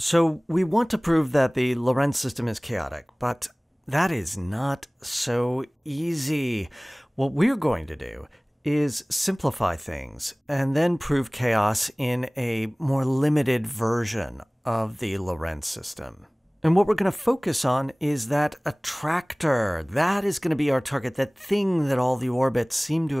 So we want to prove that the Lorenz system is chaotic, but that is not so easy. What we're going to do is simplify things and then prove chaos in a more limited version of the Lorenz system. And what we're going to focus on is that attractor. That is going to be our target, that thing that all the orbits seem to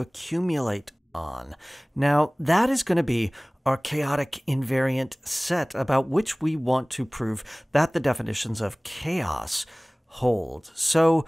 accumulate on. Now, that is going to be our chaotic invariant set about which we want to prove that the definitions of chaos hold. So,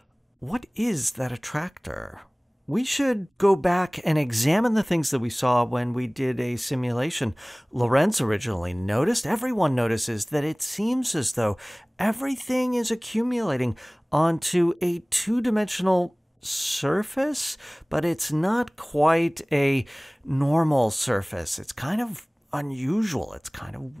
what is that attractor? we should go back and examine the things that we saw when we did a simulation. Lorenz originally noticed, everyone notices that it seems as though everything is accumulating onto a two dimensional surface, but it's not quite a normal surface. It's kind of unusual. It's kind of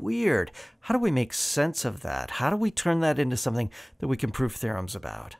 weird. How do we make sense of that? How do we turn that into something that we can prove theorems about?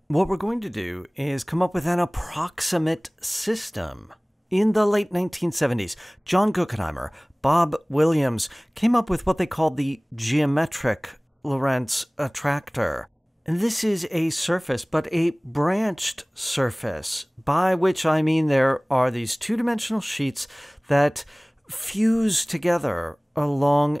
What we're going to do is come up with an approximate system. In the late 1970s, John Guckenheimer, Bob Williams came up with what they called the geometric Lorenz attractor. And this is a surface, but a branched surface, by which I mean there are these two dimensional sheets that fuse together along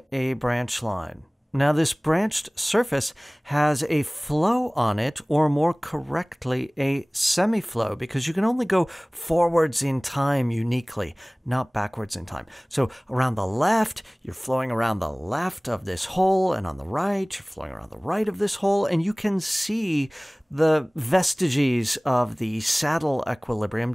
a branch line. Now, this branched surface has a flow on it, or more correctly, a semiflow, because you can only go forwards in time uniquely, not backwards in time. So, around the left, you're flowing around the left of this hole, and on the right, you're flowing around the right of this hole, and you can see the vestiges of the saddle equilibrium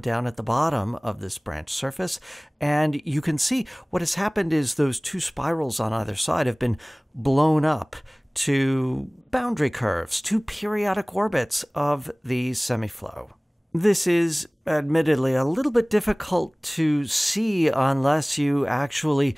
down at the bottom of this branch surface. And you can see what has happened is those two spirals on either side have been blown up to boundary curves, to periodic orbits of the semiflow. This is admittedly a little bit difficult to see unless you actually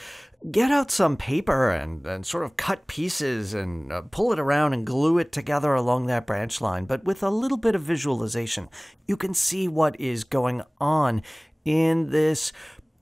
get out some paper and, and sort of cut pieces and uh, pull it around and glue it together along that branch line. But with a little bit of visualization, you can see what is going on in this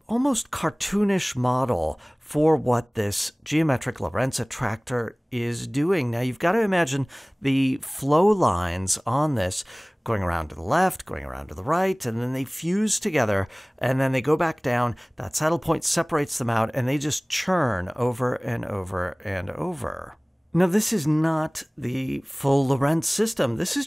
almost cartoonish model for what this geometric Lorenz attractor is doing. Now, you've got to imagine the flow lines on this going around to the left, going around to the right, and then they fuse together, and then they go back down. That saddle point separates them out, and they just churn over and over and over. Now, this is not the full Lorenz system. This is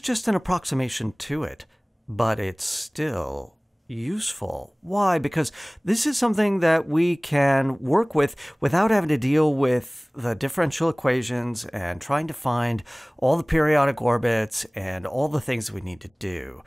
just an approximation to it, but it's still useful. Why? Because this is something that we can work with without having to deal with the differential equations and trying to find all the periodic orbits and all the things we need to do.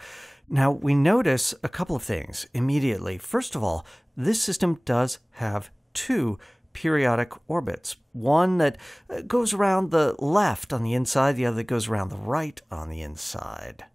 Now, we notice a couple of things immediately. First of all, this system does have two periodic orbits. One that uh, goes around the left on the inside, the other that goes around the right on the inside.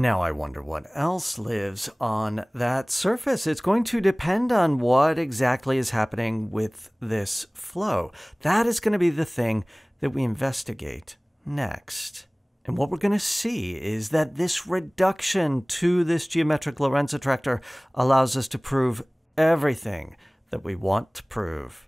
Now, I wonder what else lives on that surface. It's going to depend on what exactly is happening with this flow. That is going to be the thing that we investigate next. And what we're going to see is that this reduction to this geometric Lorenz attractor allows us to prove everything that we want to prove.